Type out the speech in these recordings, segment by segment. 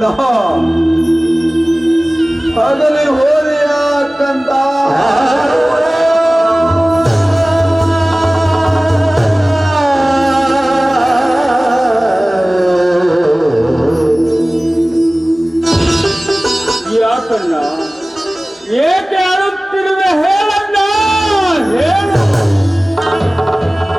ನಮ್ಮ ಅದನ್ನು ಹಗಲಿ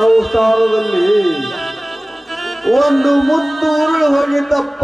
ಸಂಸಾರದಲ್ಲಿ ಒಂದು ಮುತ್ತು ಉರುಳಿ ಹೋಗಿದ್ದಪ್ಪ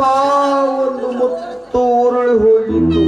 ಒಂದು ಮುತ್ತು ಉರುಳಿ ಹೋಗಿತ್ತು.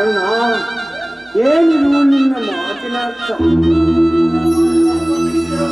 ಅಣ್ಣ ಏನಿರುವ ನಿನ್ನ ಮಾತಿನ ಅರ್ಥ?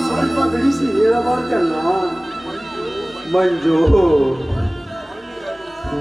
ಸ್ವಲ್ಪ ಗಳಿಸಿ ಹೇಳಬಾರ್ದಣ್ಣ. ಮಂಜು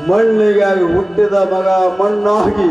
ಮಣ್ಣಿಗಾಗಿ ಹುಟ್ಟಿದ ಮಗ ಮಣ್ಣಾಗಿ.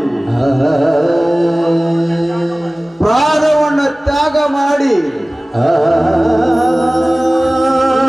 ಪ್ರಾಣವನ್ನು ತ್ಯಾಗ ಮಾಡಿ.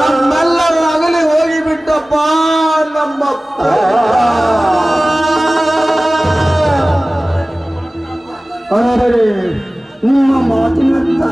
ನಮ್ಮೆಲ್ಲರ ಅಗಲಿ ಹೋಗಿಬಿಟ್ಟಪ್ಪ ನಮ್ಮ ಅಂದರೆ ನಿಮ್ಮ ಮಾತಿನ ಅರ್ಥ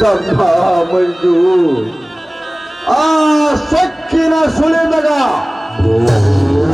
ತಮ್ಮ ಮಂಜು. ಆ ಸೊಕ್ಕಿನ ಸುಳಿಮಗ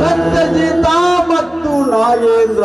ಸತ್ಯಜಿತ ಮತ್ತು ನಾಗೇಂದ್ರ.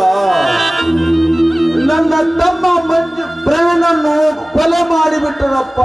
ತಮ್ಮ ಮಂಜು ಪ್ರವೀಣನ್ನು ಕೊಲೆ ಮಾಡಿಬಿಟ್ಟರಪ್ಪ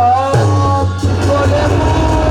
ಕೊಲೆ ಪ್ರವೀಣ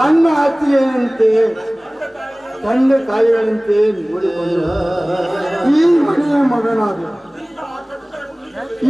ಅಣ್ಣ ಅತ್ತಿಗೆಯಂತೆ ತಂದೆ ತಾಯಿಗಳಂತೆ ನೋಡಿಕೊಂಡು ಈ ಮನೆಯ ಮಗನಾದ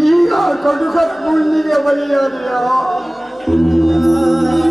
ಈಗ ಕಟುಕ ಮುಳ್ಳಿಗೆ ಬಲಿಯಾದೆಯ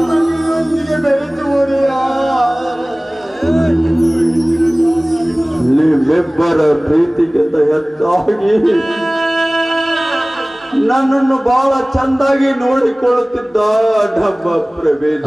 ಮನೆಯೊಂದಿಗೆ ಬೆರೆತು ಹೋದೆಯ? ನಿಮ್ಮಿಬ್ಬರ ಪ್ರೀತಿಗಿಂತ ಹೆಚ್ಚಾಗಿ ನನ್ನನ್ನು ಬಹಳ ಚಂದಾಗಿ ನೋಡಿಕೊಳ್ಳುತ್ತಿದ್ದ ಡಬ್ಬ ಪ್ರಭೇದ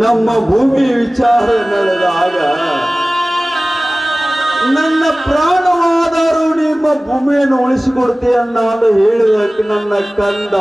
ನಮ್ಮ ಭೂಮಿ ವಿಚಾರ ನಡೆದಾಗ ನನ್ನ ಪ್ರಾಣವಾದರೂ ನಿಮ್ಮ ಭೂಮಿಯನ್ನು ಉಳಿಸಿಕೊಡ್ತೀಯನ್ನ ಅಂತ ಹೇಳಿದಕ್ಕೆ ನನ್ನ ಕಂದ.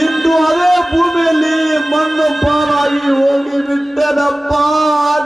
ಇಂದು ಅದೇ ಭೂಮಿಯಲ್ಲಿ ಮಣ್ಣು ಪಾಲಾಗಿ ಹೋಗಿ ಬಿಟ್ಟನಪ್ಪ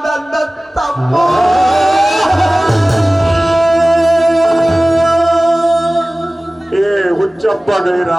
ನನ್ನ ಏ, ಹುಚ್ಚಪ್ಪ ಗೈರ,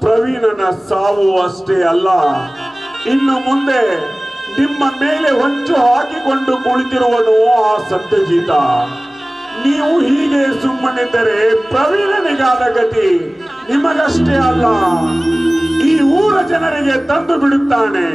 ಪ್ರವೀಣನ ಸಾವು ಅಷ್ಟೇ ಅಲ್ಲ. ಇನ್ನು ಮುಂದೆ ನಿಮ್ಮ ಮೇಲೆ ಹೊಂಚು ಹಾಕಿಕೊಂಡು ಕುಳಿತಿರುವನು ಆ ಸತ್ಯಜೀತ. ನೀವು ಹೀಗೆ ಸುಮ್ಮನಿದ್ದರೆ ಪ್ರವೀಣನಿಗಾದ ಗತಿ ನಿಮಗಷ್ಟೇ ಅಲ್ಲ. ಈ ಊರ ಜನರಿಗೆ ತಂದು ಬಿಡುತ್ತಾನೆ.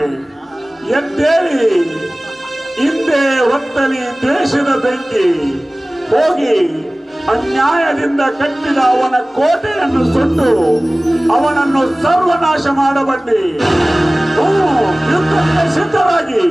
ಎದ್ದೇಳಿ. ಹಿಂದೆ ಒತ್ತಲಿ ದೇಶದ ಬೆಂಕಿ ಹೋಗಿ ಅನ್ಯಾಯದಿಂದ ಕಟ್ಟಿದ ಅವನ ಕೋಟೆಯನ್ನು ಸುಟ್ಟು ಅವನನ್ನು ಸರ್ವನಾಶ ಮಾಡಬನ್ನಿ ಯುದ್ಧಕ್ಕೆ ಸಿದ್ಧರಾಗಿ.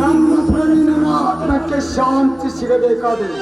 ನಮ್ಮ ಪ್ರವೀಣನ ಆತ್ಮಕ್ಕೆ ಶಾಂತಿ ಸಿಗಬೇಕಾದರೆ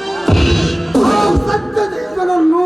ಸತ್ಯದೇವನನ್ನು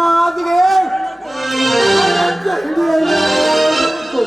ಮಾತಿಗೆ ಹಿಡಿಯಬೇಕು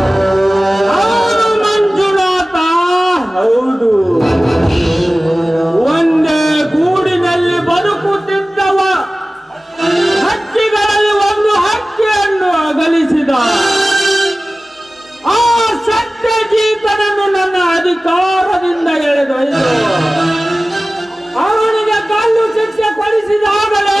ಅವನಿಗೆ ಕಾಲು ಶಿಕ್ಷೆ ಕೊಡಿಸಿದಾಗಲೇ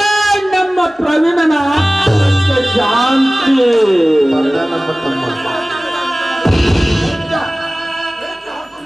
ನಮ್ಮ ಪ್ರವೀಣನ ಶಾಂತಿ.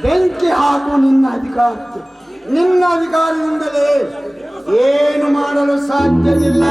ಬೆಂಕಿ ಹಾಕು ನಿನ್ನ ಅಧಿಕಾರ ನಿನ್ನ ಅಧಿಕಾರದಿಂದಲೇ ಏನು ಮಾಡಲು ಸಾಧ್ಯವಿಲ್ಲ.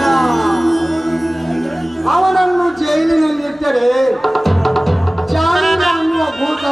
ಅವನನ್ನು ಜೈಲಿನಲ್ಲಿಟ್ಟರೆ ಭೂತ,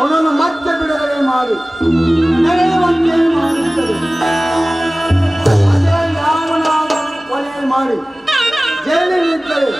ಅವನನ್ನು ಮತ್ತೆ ಬಿಡುಗಡೆ ಮಾಡಿ. ನಡೆಯುವಂತೆ ಮಾಡುತ್ತದೆ ಕೊಲೆ ಮಾಡಿ ಜೈಲಿನಿದ್ದರೆ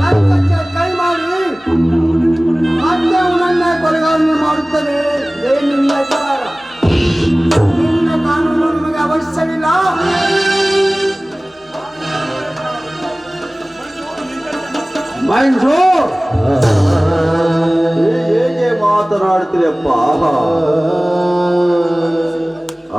ಲಂಚಕ್ಕೆ ಕೈ ಮಾಡಿ, ಮತ್ತೆ ಅವನನ್ನೇ ಕೊಲೆಗಾರನೆ ಮಾಡುತ್ತದೆ. ಏನು ಸರ್ ಕಾನೂನು ನಿಮಗೆ ಅವಶ್ಯವಿಲ್ಲ. ಮೈಂಡ್ರು ಹೇಗೆ ಆಹಾ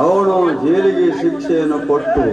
ಅವನು ಜೈಲಿಗೆ ಶಿಕ್ಷೆಯನ್ನು ಕೊಟ್ಟು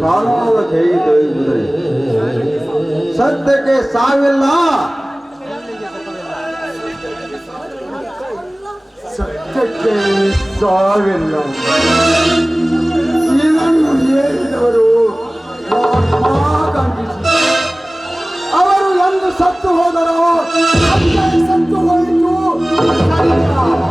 ಕಾನೂನದ ಕೈ ತೆಗೆದರೆ ಸತ್ಯಕ್ಕೆ ಸಾವಿಲ್ಲ. ಸತ್ಯಕ್ಕೆ ಸಾವಿಲ್ಲ.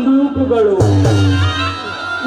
ಬಂದೂಕುಗಳು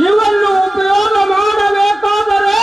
ಇವನ್ನು ಉಪಯೋಗ ಮಾಡಬೇಕಾದರೆ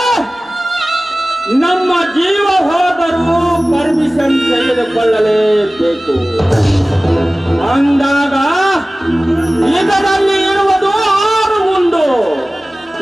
ನಮ್ಮ ಜೀವ ಹೋದರೂ ಪರ್ಮಿಷನ್ ತೆಗೆದುಕೊಳ್ಳಲೇಬೇಕು. ಅಂದಾಗ ಇದರಲ್ಲಿ ಇರುವುದು ಆರು ಒಂದು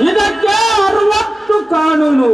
ಇದಕ್ಕೆ ಅರವತ್ತು ಕಾನೂನು.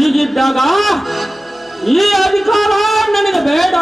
ಈಗಿದ್ದಾಗ ಈ ಅಧಿಕಾರ ನನಗೆ ಬೇಡ.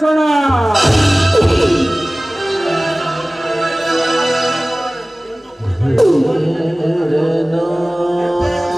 ಸರ್ವನಾಶಗೊಳಿಸೋಣ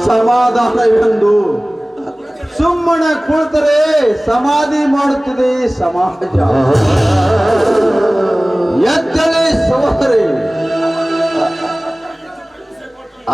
ಸಮಾಧಾನವೆಂದು ಸುಮ್ಮನ ಕುಳಿತರೆ ಸಮಾಧಿ ಮಾಡುತ್ತದೆ ಸಮಾಜ. ಎದ್ದಳೆ ಸೋದರಿ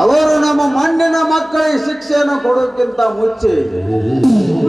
ಅವರು ನಮ್ಮ ಮಣ್ಣಿನ ಮಕ್ಕಳಿಗೆ ಶಿಕ್ಷೆಯನ್ನು ಕೊಡೋಕ್ಕಿಂತ ಮುಂಚೆ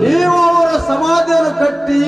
ನೀವು ಅವರ ಸಮಾಧಿಯನ್ನು ಕಟ್ಟಿ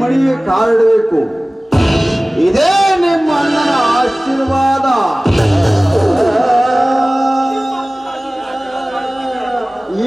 ಮಣಿಗೆ ಕಾಡಬೇಕು. ಇದೇ ನಿಮ್ಮ ಅಣ್ಣನ ಆಶೀರ್ವಾದ.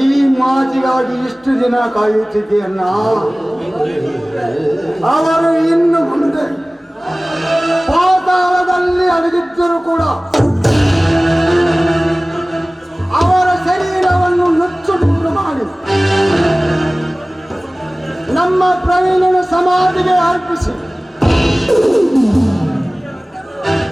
ಈ ಮಾತಿಗಾಗಿ ಇಷ್ಟು ದಿನ ಕಾಯುತ್ತಿದ್ದೇನ ಅವರು ಇನ್ನು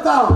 ಯುದ್ಧದ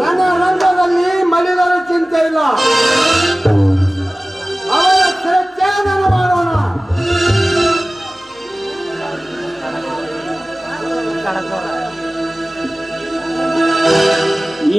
ರಥ ರಂಗದಲ್ಲಿ ಮಲಿದರ ಚಿಂತೆ ಇಲ್ಲ. ಅವರ ಶಿರಚ್ಛೇದನ ಮಾಡೋಣ.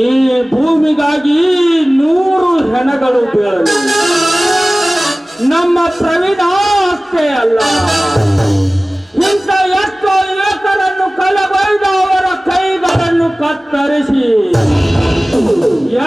ಈ ಭೂಮಿಗಾಗಿ ನೂರು ಹೆಣಗಳು ಬೀಳಲು. ನಮ್ಮ ಪ್ರವೀಣ ಅಷ್ಟೇ ಅಲ್ಲ. ಇಂಥ ಎಷ್ಟೋ ಯುವಕರನ್ನು ಕೈಗಳನ್ನು ಕತ್ತರಿಸಿ.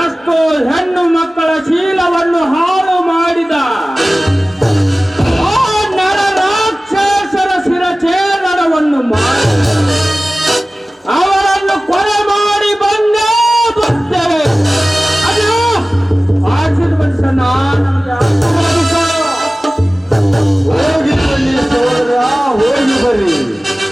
ಎಷ್ಟೋ ಹೆಣ್ಣು ಮಕ್ಕಳ ಶೀಲವನ್ನು ಹಾಳು ಮಾಡಿದ.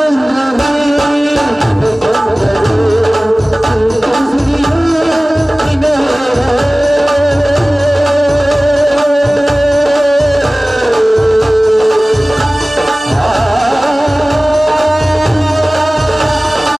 ನಲ್ಲಿ